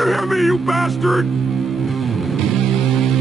You hear me, you bastard?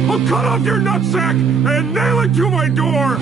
I'll cut off your nutsack and nail it to my door!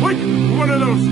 Like one of those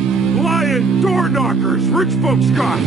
lion door knockers rich folks got!